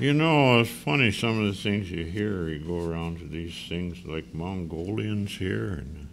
You know, it's funny some of the things you hear. You go around to these things like Mongolians here and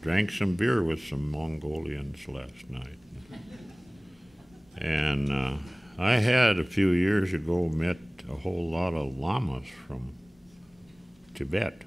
drank some beer with some Mongolians last night. And uh, I had a few years ago met a whole lot of lamas from Tibet.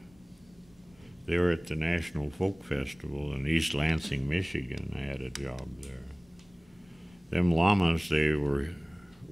They were at the National Folk Festival in East Lansing, Michigan. I had a job there. Them lamas, they were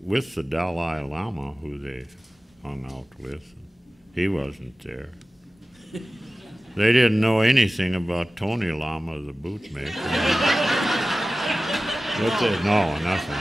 with the Dalai Lama, who they hung out with. He wasn't there. They didn't know anything about Tony Lama, the bootmaker. they, no, nothing.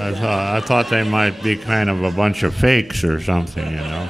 I thought, I thought they might be kind of a bunch of fakes or something, you know.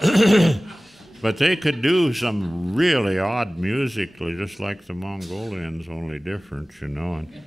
but they could do some really odd music, just like the Mongolians, only different, you know. And,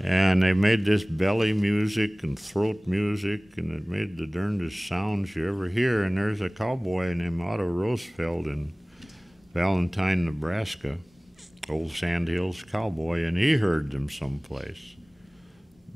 and they made this belly music and throat music, and it made the darndest sounds you ever hear. And there's a cowboy named Otto Roosevelt in Valentine, Nebraska, old Sandhills cowboy, and he heard them someplace.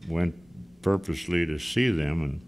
Went purposely to see them, and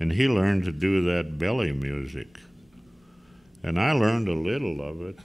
and he learned to do that belly music. And I learned a little of it.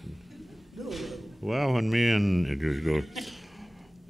Well, when me and it just go.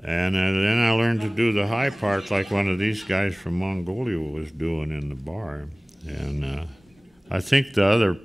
And uh, then I do the high part like one of these guys from Mongolia was doing in the bar. And uh, I think the other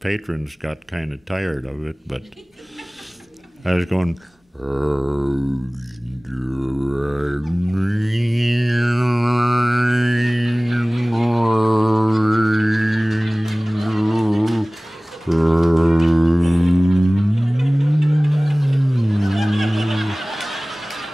patrons got kind of tired of it, but I was going.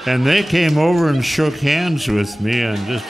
And they came over and shook hands with me and just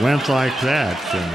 went like that. And,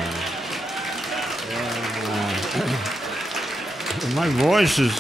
uh, my voice is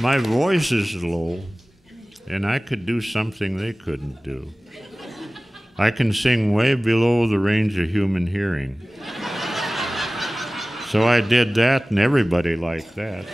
my voice is low, and I could do something they couldn't do. I can sing way below the range of human hearing. So I did that, and everybody liked that.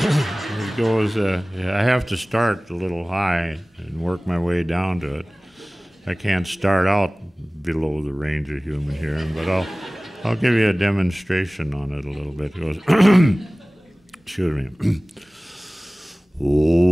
It goes, uh, I have to start a little high and work my way down to it. I can't start out below the range of human hearing, but I'll, I'll give you a demonstration on it a little bit. It goes, excuse me. oh.